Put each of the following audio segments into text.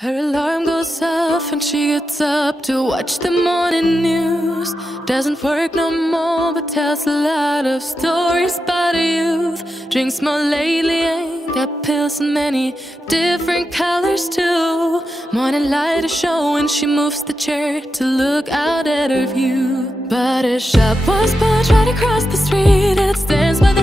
Her alarm goes off and she gets up to watch the morning news. Doesn't work no more, but tells a lot of stories about youth. Drinks more lately, ain't got pills in many different colors too. Morning light is showing, she moves the chair to look out at her view. But her shop was built right across the street, it stands where the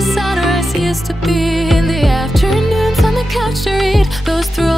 sunrise used to be. In the afternoons on the couch to read, goes through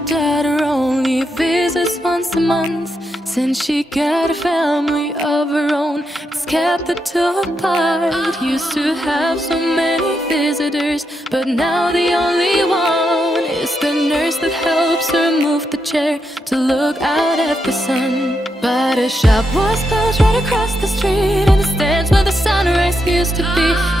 Visits once a month. Since she got a family of her own, it's kept the two apart. Used to have so many visitors, but now the only one is the nurse that helps her move the chair to look out at the sun. But a shop was built right across the street, and it stands where the sunrise used to be.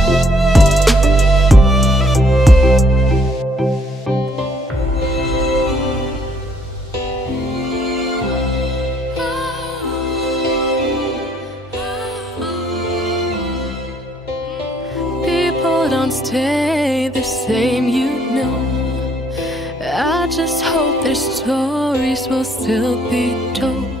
Don't stay the same, you know. I just hope their stories will still be told.